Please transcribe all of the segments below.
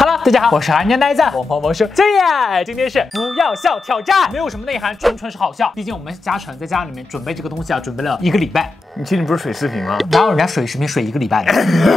Hello，大家好，我是韩年呆子，我萌萌说这耶，今天是不要笑挑战，没有什么内涵，纯纯是好笑。毕竟我们嘉诚在家里面准备这个东西啊，准备了一个礼拜。你确定不是水视频吗？哪有人家水视频水一个礼拜的？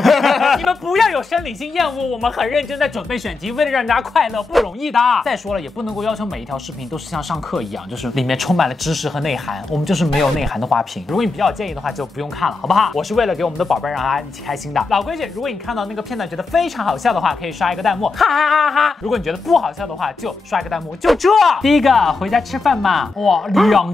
你们不要有生理性厌恶，我们很认真在准备选题，为了让大家快乐不容易的。再说了，也不能够要求每一条视频都是像上课一样，就是里面充满了知识和内涵。我们就是没有内涵的花瓶。如果你比较介意的话，就不用看了，好不好？我是为了给我们的宝贝儿让大家一起开心的。老规矩，如果你看到那个片段觉得非常好笑的话，可以刷一个弹幕，哈哈哈哈！如果你觉得不好笑的话，就刷一个弹幕，就这。第一个，回家吃饭嘛？哇，两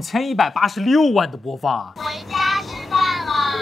千一百八十六万的播放啊！回家吃饭了？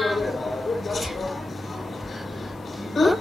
嗯？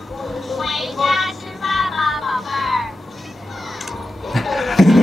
回家吃饭吗，宝贝儿？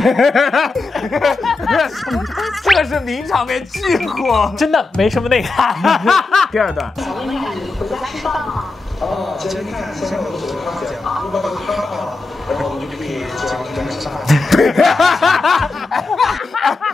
这个是名场面巨火。真的没什么内涵。第二段，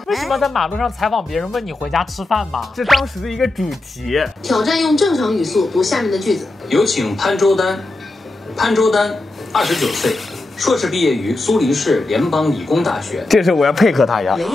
为什么在马路上采访别人问你回家吃饭吗？这当时的一个主题。挑战用正常语速读下面的句子。有请潘周丹。潘周丹，二十九岁，硕士毕业于苏黎世联邦理工大学。这时候我要配合他一下。没有。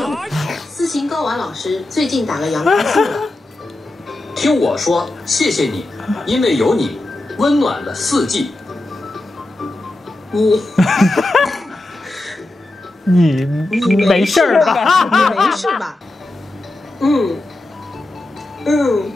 斯琴高娃老师最近打了羊胎素了。听我说，谢谢你，因为有你，温暖了四季。你你没事儿吧？你没事吧？嗯嗯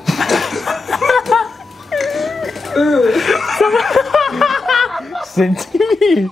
嗯，神经病。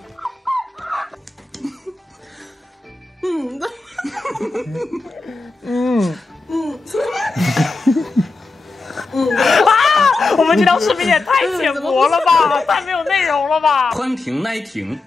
视频也太 浅薄了吧，太没有内容了吧？宽庭耐庭，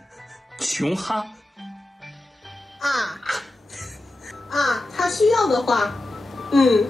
穷哈。啊啊，他需要的话，嗯，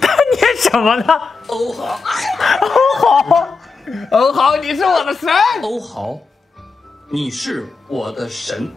念什么呢？欧豪，欧豪，欧豪，你是我的神。欧豪，你是我的神。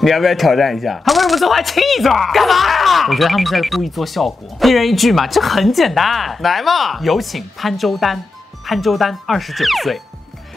你要不要挑战一下？他为什么最后还亲一嘴？干嘛呀？我觉得他们是在故意做效果。一人一句嘛，这很简单。来嘛。有请潘周丹。潘周丹，二十九岁，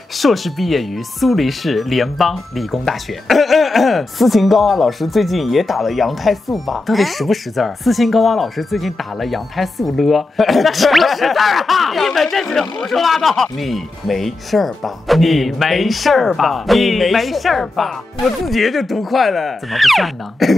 硕士毕业于苏黎世联邦理工大学。斯琴高娃老师最近也打了羊胎素吧？到底识不识字儿？斯琴高娃老师最近打了羊胎素了，那识不识字儿啊？一本正经的胡说八道。你没事儿吧？你没事儿吧？你没事儿吧？我自己就读快了。怎么不算呢？别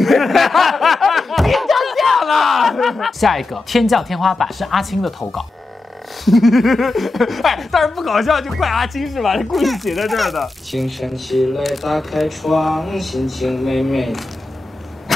涨价了。下一个天降天花板是阿青的投稿。哎，但是不搞笑就怪阿青是吧？这故事写在这儿的。清晨起来，打开窗，心情美美。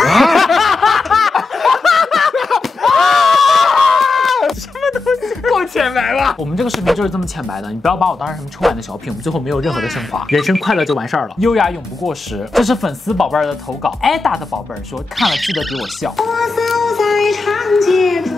够浅白了？我们这个视频就是这么浅白的，你不要把我当成什么春晚的小品，我们最后没有任何的升华，人生快乐就完事儿了。优雅永不过时，这是粉丝宝贝儿的投稿，艾达的宝贝儿说看了记得给我笑。我走在长街中，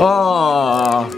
哦，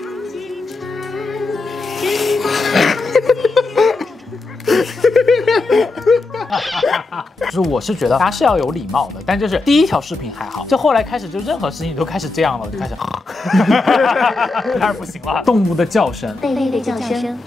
就是我是觉得他是要有礼貌的，但就是第一条视频还好，就后来开始就任何事情都开始这样了，就开始，开始不行了。动物的叫声，贝贝的叫声，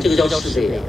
这个叫是谁的呀？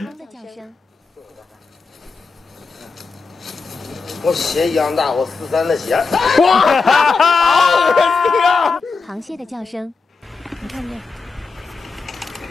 猫的叫声，我鞋一样大，我四三的鞋。哇，好恶心啊螃蟹的叫声，你看见？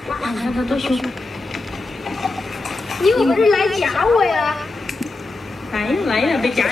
哇，你看它多凶！你有不是来夹我呀？来呀，来呀，别夹！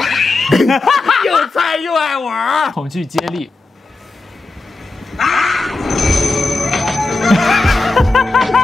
又菜又爱玩。恐惧接力。啊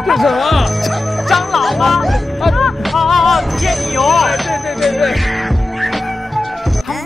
这什么？蟑螂吗？啊啊啊！天牛！对对对对，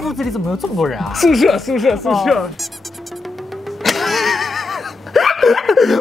屋子里怎么有这么多人啊？宿舍宿舍宿舍。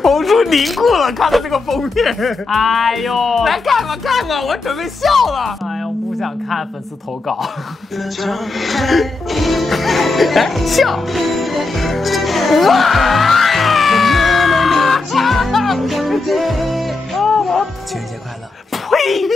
红叔 凝固了，看到这个封面。哎呦，来看吧看吧，我准备笑了。哎呀，我不想看粉丝投稿。来笑。情人节快乐！呸！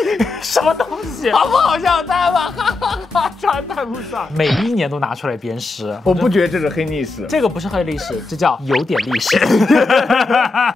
什么东西？好不好笑？大家把哈哈哈传弹幕上。每一年都拿出来鞭尸。我不觉得这是黑历史，这个不是黑历史，这叫有点历史。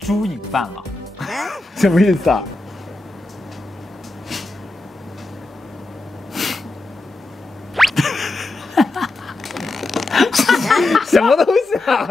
猪瘾犯了，什么意思啊？什么东西啊？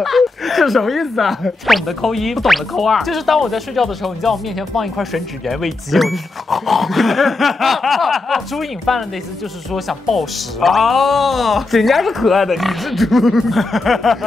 这是什么意思啊？懂的扣一，不懂的扣二。就是当我在睡觉的时候，你在我面前放一块吮指原味鸡，我 就猪瘾犯了的意思就是说想暴食。哦，人家是可爱的，你是猪。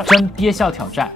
真憋笑挑战，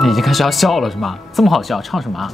你已经开始要笑了是吗？这么好笑，唱什么啊？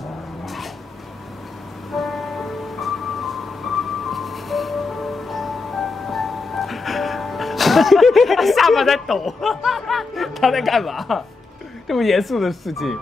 下巴在抖。他在干嘛？这么严肃的事情。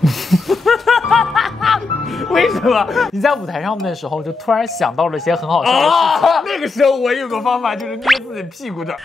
为什么？你在舞台上面的时候，就突然想到了一些很好笑的事情，啊，那个时候我有个方法，就是捏自己屁股这儿。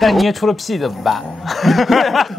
但捏出了屁怎么办？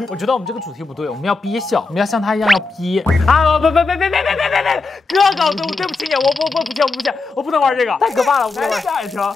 我觉得我们这个主题不对，我们要憋笑，我们要像他一样要憋啊！不不不别别别别别别别！哥哥，对对不起你，我不不不行，我不行，我不能玩这个，太可怕了，我不能玩。下一条。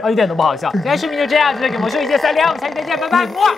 啊，一点都不好笑。今天视频就这样，记得给魔兽一键三连，我们下期再见，拜拜。哇，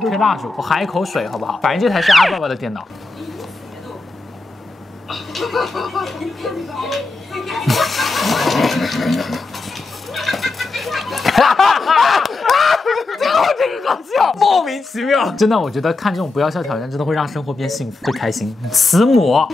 吹蜡烛，我含一口水好不好？反正这台是阿爸爸的电脑。这个搞笑，莫名其妙。真的，我觉得看这种不要笑挑战，真的会让生活变幸福，会开心。慈母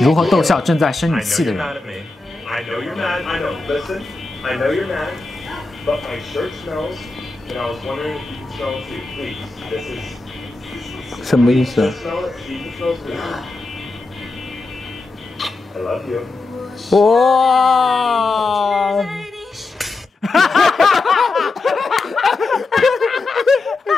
如何逗笑正在生你 I know 气的 you're 人？mad at me. I know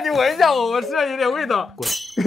哎，你闻一下，我们身上有点味道。滚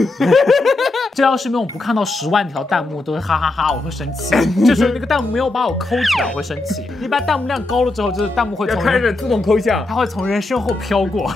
这条视频我不看到十万条弹幕都是哈哈哈我会生气。就是那个弹幕没有把我抠起来，我会生气。一般弹幕量高了之后，就是弹幕会开始自动抠像。它会从人身后飘过。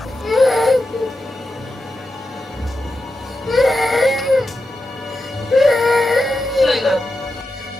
笑一个，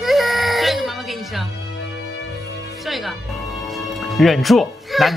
笑一个，妈妈给你吃。笑一个，忍住，男，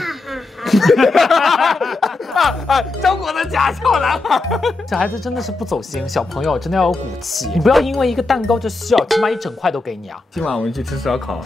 啊啊！中国的假笑男孩。小孩子真的是不走心，小朋友真的要有骨气。你不要因为一个蛋糕就笑，起码一整块都给你啊。今晚我们去吃烧烤。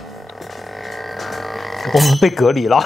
我们被隔离了。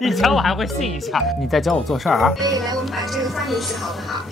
以前我还会信一下，你在教我做事儿啊？来，我们把这个放进去好不好？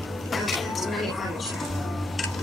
从哪里放进去？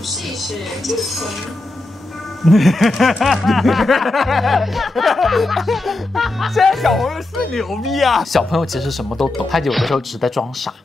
试一试，这个行。现在小朋友是牛逼啊！小朋友其实什么都懂，他有的时候只是在装傻。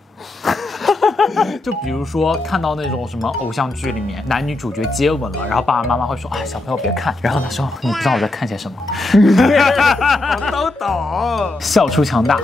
就比如说看到那种什么偶像剧里面男女主角接吻了，然后爸爸妈妈会说：“哎，小朋友别看。”然后他说：“你不知道我在看些什么。我都懂”。笑出强大。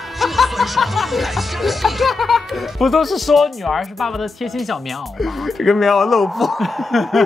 不都是说女儿是爸爸的贴心小棉袄吗？这个棉袄露布。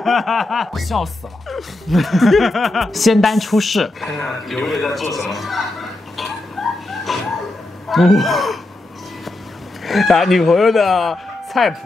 笑死了。仙丹出世，看看刘备在做什么？打女朋友的菜谱。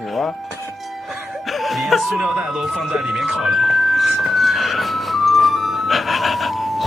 连塑料袋都放在里面烤了。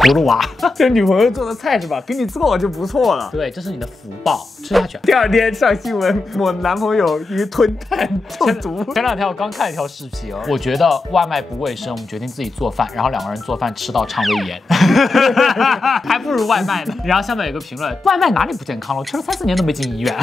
葫芦娃。这女朋友做的菜是吧？给你做就不错了。对，这是你的福报，吃下去。第二天上新闻，我男朋友因为吞碳中毒。前两天我刚看一条视频，我觉得外卖不卫生，我们决定自己做饭，然后两个人做饭吃到肠胃炎，还不如外卖呢。然后下面有个评论，外卖哪里不健康了？我吃了三四年都没进医院。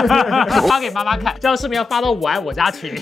发给妈妈看，这条视频要发到我爱我家群。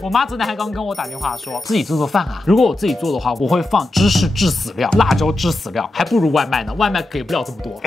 我妈昨天还刚跟我打电话说，自己做做饭啊。如果我自己做的话，我会放芝士致死料、辣椒致死料，还不如外卖呢。外卖给不了这么多。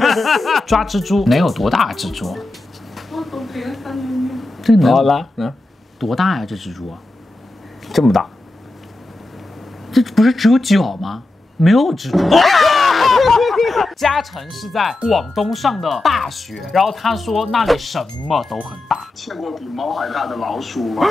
抓蜘蛛能有多大啊？蜘蛛？这个能好了，嗯，多大呀？这蜘蛛？这么大。这不是只有脚吗？没有蜘蛛。嘉诚是在广东上的大学，然后他说那里什么都很大，见过比猫还大的老鼠吗？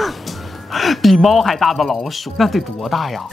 比猫还大的老鼠，那得多大呀？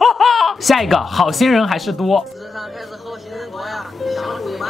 下一个好心人还是多。世上开始好心人多呀，相互一把。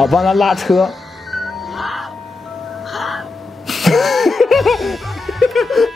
啊，帮他拉车。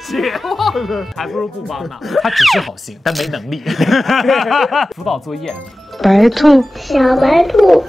绝望了，还不如不帮呢。他只是好心，但没能力。辅导作业。白兔，小白兔，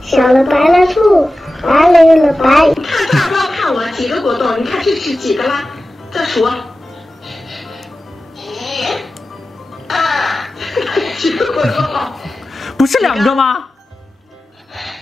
小了白了兔，白了了白。看大包看我几个果冻，你看这是几个啦？再数。不是两个吗？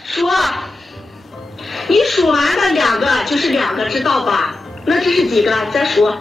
数。你数完了两个就是两个，知道吧？那这是几个？再数。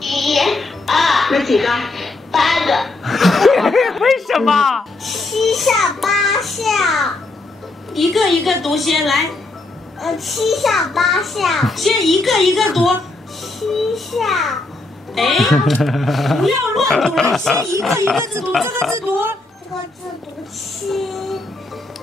一、二，那几个？八个。为什么？七下八下。一个一个读先来。呃，七下八下。先一个一个读。七下。哎，不要乱读了，先一个一个字读，这个字读。这个字读七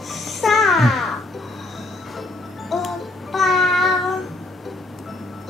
下。八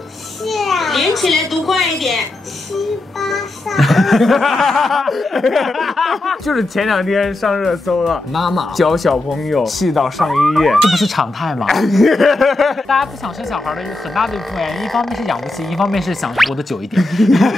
下，连起来读快一点。七八，就是前两天上热搜了，妈妈教小朋友气到上医院，这不是常态吗？大家不想生小孩的很大的一部分原因，一方面是养不起，一方面是想活得久一点。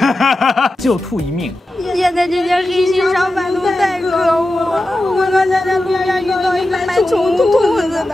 救兔一命。现在这件事情上百度太可恶了。我刚才在路上遇到一个卖宠物兔子的。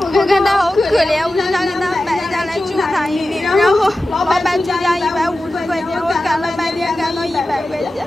我看他好可怜，我就想给他买下来救他一命。然后老板就加一百五十块钱，我赶了半天赶到一百块钱，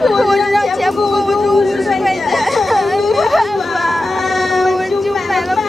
我让钱不够，我就五十块钱，没办法，我就买了饭，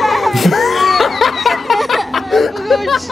不够吃。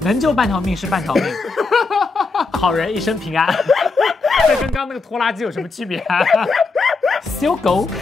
能救半条命是半条命，好人一生平安。这跟刚刚那个拖拉机有什么区别？小狗。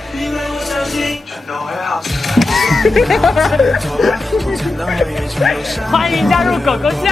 欢迎加入狗狗叫，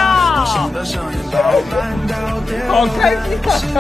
好开心啊！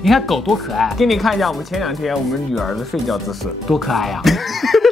你看狗多可爱，给你看一下我们前两天我们女儿的睡觉姿势，多可爱呀！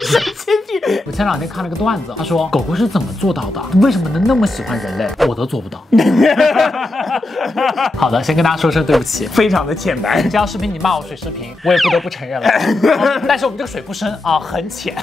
神经病！我前两天看了个段子，他说狗狗是怎么做到的？为什么能那么喜欢人类？我都做不到。好的，先跟大家说声对不起，非常的浅白。这条视频你骂我水视频，我也不得不承认了。但是我们这个水不深啊，很浅，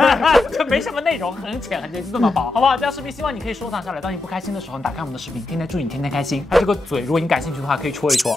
就没什么内容，很浅，很浅，就这么薄，好不好？这条视频希望你可以收藏下来，当你不开心的时候，你打开我们的视频，天天祝你天天开心。它这个嘴，如果你感兴趣的话，可以戳一戳，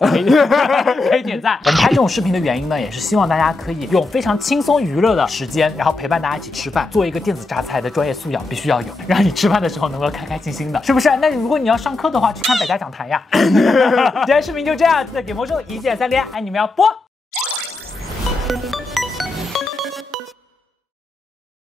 可以点赞。我们拍这种视频的原因呢，也是希望大家可以用非常轻松娱乐的时间，然后陪伴大家一起吃饭。做一个电子榨菜的专业素养必须要有，让你吃饭的时候能够开开心心的，是不是？那如果你要上课的话，去看百家讲坛呀。今天视频就这样，记得给魔兽一键三连，爱你们要播。